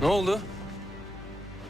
Ne oldu?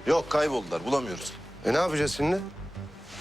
Yok kayboldular bulamıyoruz. E ne yapacağız şimdi?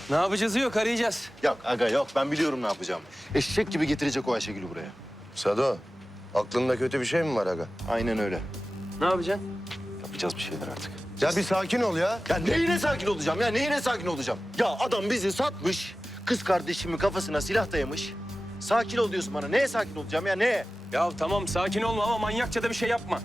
Ne yapacağız yok arayacağız. Yok aga yok ben biliyorum ne yapacağım. Eşek gibi getirecek o Ayşegül'ü buraya. Sado, aklında kötü bir şey mi var aga? Aynen öyle. Ne yapacaksın? Yapacağız bir şeyler artık. Ya bir sakin ol ya. Ya neyine sakin olacağım ya neyine sakin olacağım? Ya adam bizi satmış. Kız kardeşimin kafasına silah dayamış. Sakin ol diyorsun bana. Neye sakin olacağım ya neye? Ya tamam sakin olma ama manyakça da bir şey yapma.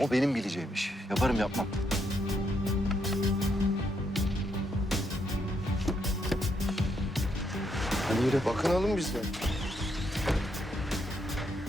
O benim bileceğim iş. Yaparım yapmam. Hadi yürü. Bakınalım biz de.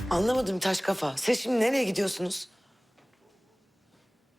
Anlamadım taş kafa. Siz şimdi nereye gidiyorsunuz?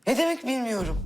Ne demek bilmiyorum.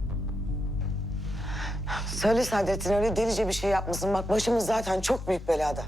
Söyle Saadettin öyle delice bir şey yapmasın. Bak başımız zaten çok büyük belada.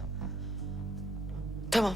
Tamam.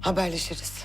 Haberleşiriz.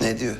Ne diyor?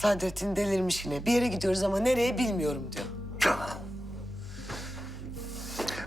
Saadettin delirmiş yine. Bir yere gidiyoruz ama nereye bilmiyorum diyor.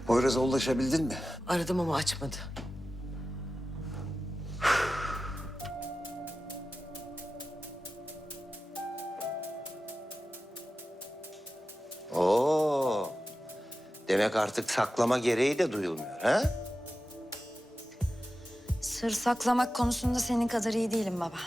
Poyraz'a ulaşabildin mi? Aradım ama açmadı. Oo. Demek artık saklama gereği de duyulmuyor ha? Sır saklamak konusunda senin kadar iyi değilim baba.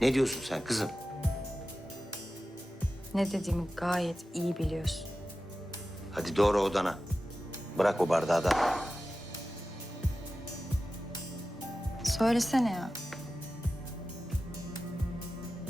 Ne diyorsun sen kızım? Ne dediğimi gayet iyi biliyorsun. Hadi doğru odana. Bırak o bardağı da. Söylesene ya.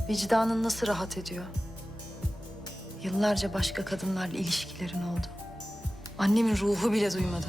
Vicdanın nasıl rahat ediyor? Yıllarca başka kadınlarla ilişkilerin oldu. Annemin ruhu bile duymadı.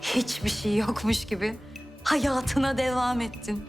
Hiçbir şey yokmuş gibi hayatına devam ettin.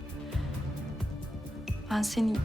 Ben seni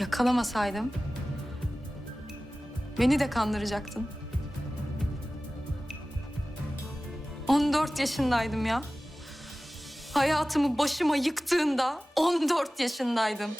yakalamasaydım beni de kandıracaktın. 14 yaşındaydım ya. Hayatımı başıma yıktığında 14 yaşındaydım.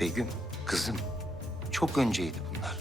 Begüm, kızım. Çok önceydi bunlar.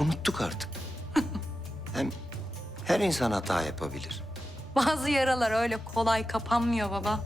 Unuttuk artık. Hem her insan hata yapabilir. Bazı yaralar öyle kolay kapanmıyor baba.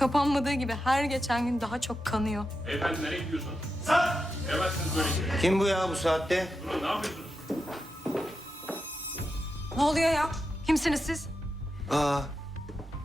Kapanmadığı gibi her geçen gün daha çok kanıyor. Beyefendi nereye gidiyorsunuz? Sen! Yemezsiniz böyle şey. Kim bu ya bu saatte? Durun ne yapıyorsunuz? Ne oluyor ya? Kimsiniz siz? Aa,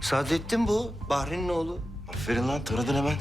Saadettin bu. Bahri'nin oğlu. Aferin lan tanıdın hemen.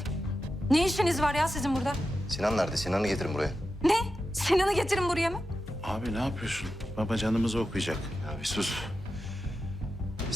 Ne işiniz var ya sizin burada? Sinan nerede? Sinan'ı getirin buraya. Ne? Sinan'ı getirin buraya mı? Abi ne yapıyorsun? Baba canımızı okuyacak. Ya bir sus.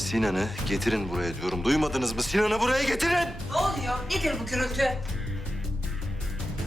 Sinan'ı getirin buraya diyorum. Duymadınız mı? Sinan'ı buraya getirin. Ne oluyor? Nedir bu gürültü?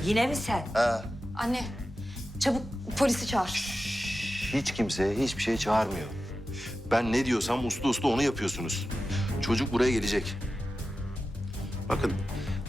Yine mi sen? Ha. Anne, çabuk polisi çağır. Hiç kimse hiçbir şey çağırmıyor. Ben ne diyorsam uslu uslu onu yapıyorsunuz. Çocuk buraya gelecek. Bakın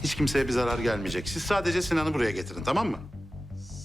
hiç kimseye bir zarar gelmeyecek. Siz sadece Sinan'ı buraya getirin tamam mı?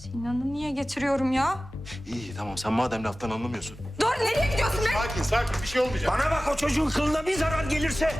Sinan'ı niye getiriyorum ya? İyi tamam sen madem laftan anlamıyorsun. Dur, nereye gidiyorsun be? Sakin sakin bir şey olmayacak. Bana bak o çocuğun kılına bir zarar gelirse.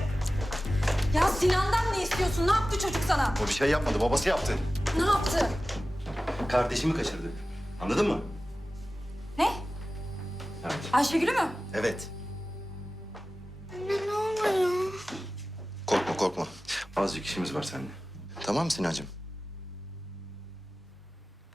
Ya Sinan'dan ne istiyorsun? Ne yaptı çocuk sana? O bir şey yapmadı babası yaptı. Ne yaptı? Kardeşimi kaçırdı. Anladın mı? Ne? Evet. Ayşegül'ü mü? Evet. Anne ne oluyor? Korkma korkma. Azıcık işimiz var seninle. Tamam mı Sinancığım?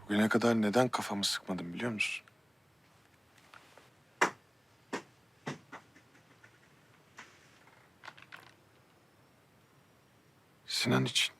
Bugüne kadar neden kafamı sıkmadım biliyor musun? Sinan için.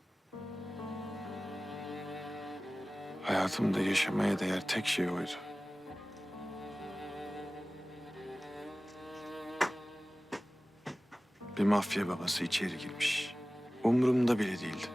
Hayatımda yaşamaya değer tek şey oydu. Bir mafya babası içeri girmiş. Umurumda bile değildi.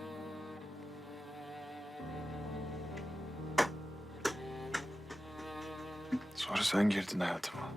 Sonra sen girdin hayatıma.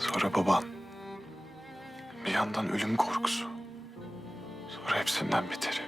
Sonra baban. Bir yandan ölüm korkusu. Sonra hepsinden beteri.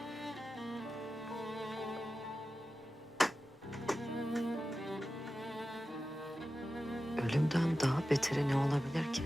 Ölümden daha beteri ne olabilir ki?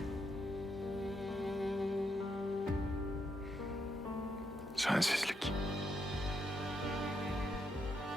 Sensizlik.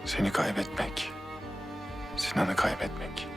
Seni kaybetmek. Sinan'ı kaybetmek.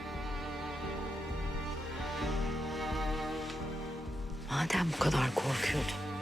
Madem bu kadar korkuyordun.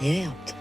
Niye yaptın?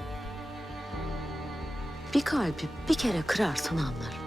Bir kalbi bir kere kırarsan anlarım.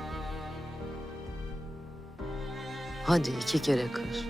Hadi iki kere kır.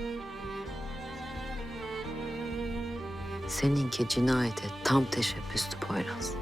Seninki cinayete tam teşebbüstü Poyraz.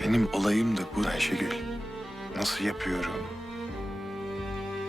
Benim olayım da bu Ayşegül. Nasıl yapıyorum?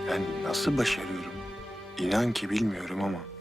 Ben nasıl başarıyorum? İnan ki bilmiyorum ama...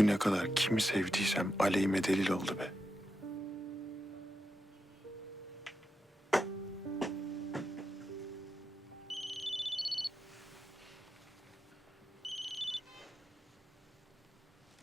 Bugüne kadar kimi sevdiysem aleyhime delil oldu be.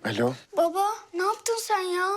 Alo, Baba ne yaptın sen ya?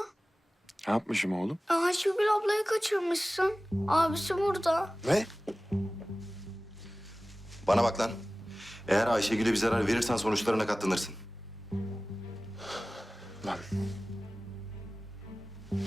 ne yapmışım oğlum? Ayşegül ablayı kaçırmışsın. Abisi burada. Ne? Bana bak lan. Eğer Ayşegül'e bir zarar verirsen sonuçlarına katlanırsın.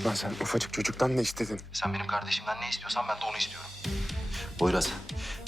Lan sen ufacık çocuktan ne istedin? Sen benim kardeşimden ne istiyorsan ben de onu istiyorum. Boyraz,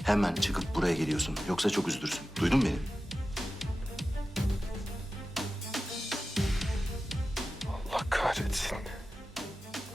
hemen çıkıp buraya geliyorsun. Yoksa çok üzülürsün. Duydun mu beni? Allah kahretsin.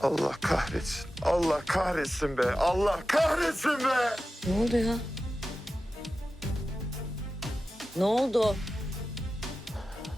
Allah kahretsin. Allah kahretsin be. Allah kahretsin be. Ne oldu ya? Ne oldu?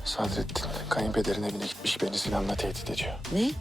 Sadrettin kayınpederin evine gitmiş beni Sinan'la tehdit ediyor. Ne?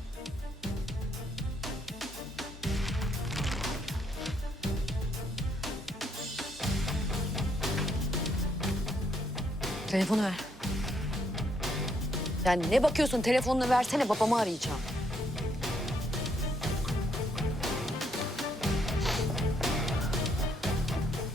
Telefonu ver. Yani ne bakıyorsun? Telefonunu versene babamı arayacağım.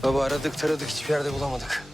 Baba aradık taradık hiçbir yerde bulamadık.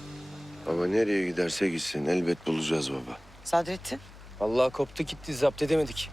Baba nereye giderse gitsin elbet bulacağız baba. Sadrettin. Allah koptu gitti zapt edemedik.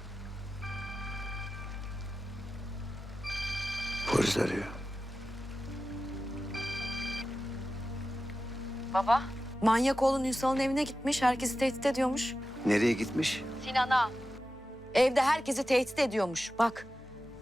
Polis arıyor. Baba. Manyak oğlun Ünsal'ın evine gitmiş. Herkesi tehdit ediyormuş. Nereye gitmiş? Sinan'a. Evde herkesi tehdit ediyormuş. Bak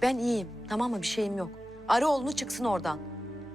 ben iyiyim tamam mı bir şeyim yok. Ara oğlunu çıksın oradan.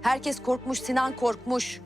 Herkes korkmuş Sinan korkmuş.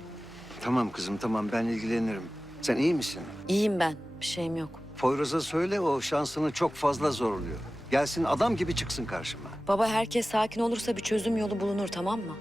Tamam kızım tamam ben ilgilenirim. Sen iyi misin? İyiyim ben bir şeyim yok. Poyraz'a söyle o şansını çok fazla zorluyor. Gelsin adam gibi çıksın karşıma. Baba herkes sakin olursa bir çözüm yolu bulunur tamam mı?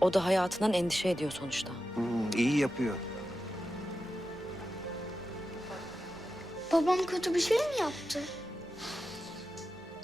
O da hayatından endişe ediyor sonuçta. Hmm, iyi yapıyor. Babam kötü bir şey mi yaptı?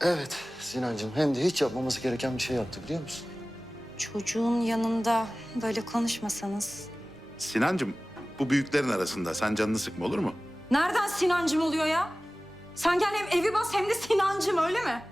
Evet Sinancığım. Hem de hiç yapmaması gereken bir şey yaptı biliyor musun? Çocuğun yanında böyle konuşmasanız. Sinancığım bu büyüklerin arasında sen canını sıkma olur mu? Nereden Sinancım oluyor ya? Sen gel hem evi bas hem de Sinancım öyle mi?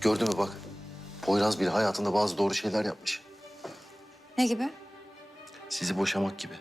Gördün mü bak. Poyraz bile hayatında bazı doğru şeyler yapmış. Ne gibi? Sizi boşamak gibi.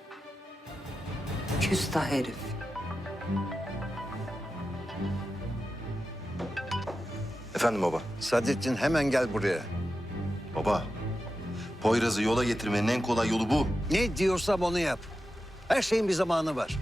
Küstah herif. Efendim baba. Sadettin hemen gel buraya. Baba. Poyraz'ı yola getirmenin en kolay yolu bu. Ne diyorsam onu yap. Her şeyin bir zamanı var.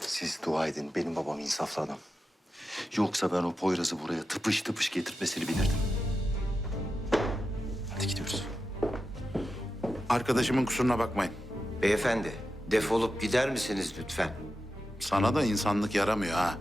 Siz dua edin benim babam insaflı adam. Yoksa ben o Poyraz'ı buraya tıpış tıpış getirmesini bilirdim. Hadi gidiyoruz. Arkadaşımın kusuruna bakmayın. Beyefendi defolup gider misiniz lütfen? Sana da insanlık yaramıyor ha.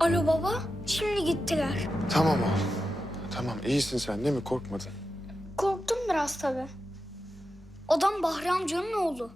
Alo baba. Şimdi gittiler. Tamam oğlum. Tamam iyisin sen değil mi? Korkmadın. Korktum biraz tabii. Adam Bahri amcanın oğlu.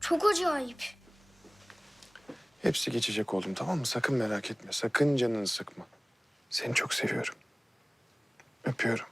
Çok acayip. Hepsi geçecek oğlum tamam mı? Sakın merak etme. Sakın canını sıkma. Seni çok seviyorum. Öpüyorum.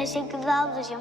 Teşekkürler ablacığım.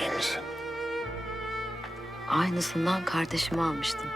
İyi misin? Aynısından kardeşimi almıştım.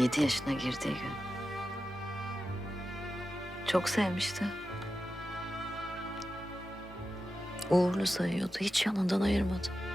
Yedi yaşına girdiği gün. Çok sevmişti. Uğurlu sayıyordu. Hiç yanından ayırmadı.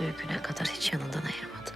Öldüğü güne kadar hiç yanından ayırmadı.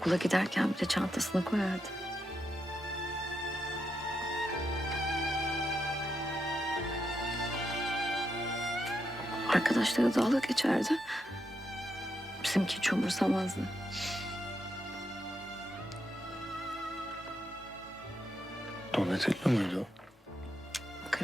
Okula giderken bile çantasına koyardı. Arkadaşları dalga geçerdi. Bizimki hiç umursamazdı. Donatello muydu o?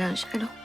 Michelangelo.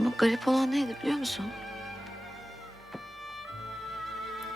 Ama garip olan neydi biliyor musun?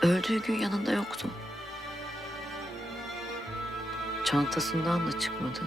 Öldüğü gün yanında yoktu. Çantasından da çıkmadı.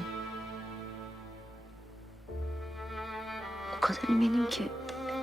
O kadar eminim ki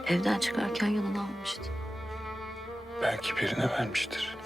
evden çıkarken yanına almıştı. Belki birine vermiştir.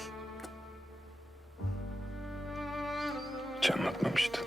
Hiç anlatmamıştın.